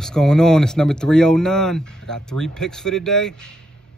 What's going on? It's number 309. I got three picks for today.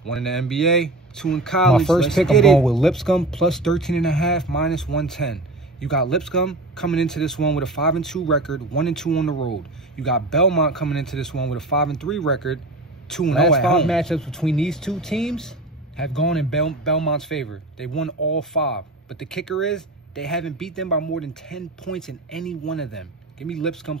One in the NBA, two in college. My first Let's pick, I'm going with Lipscomb plus 13 and a half, minus 110. You got Lipscomb coming into this one with a 5 and 2 record, 1 and 2 on the road. You got Belmont coming into this one with a 5 and 3 record, 2 and 0 at five home. matchups between these two teams have gone in Bel Belmont's favor. They won all five. But the kicker is they haven't beat them by more than 10 points in any one of them. Give me Lipscomb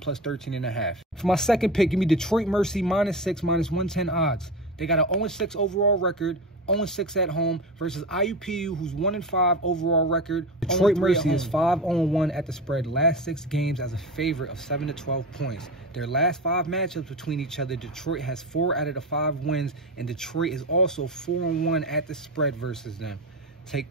plus 13 and a half. For my second pick, give me Detroit Mercy minus 6, minus 110 odds. They got an 0-6 overall record, 0-6 at home versus IUPUI, who's 1-5 overall record. Oh Detroit Mercy is 5-1 at the spread. Last six games as a favorite of 7 to 12 points. Their last five matchups between each other, Detroit has four out of the five wins, and Detroit is also 4-1 at the spread versus them. Take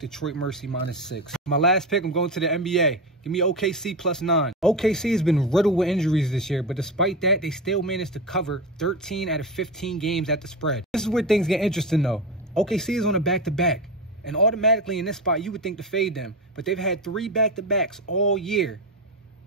Detroit Mercy minus six. My last pick, I'm going to the NBA. Give me OKC plus nine. OKC has been riddled with injuries this year, but despite that, they still managed to cover 13 out of 15 games at the spread. This is where things get interesting though. OKC is on a back-to-back. -back, and automatically in this spot, you would think to fade them. But they've had three back-to-backs all year.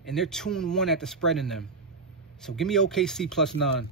And they're 2-1 at the spread in them. So give me OKC plus nine.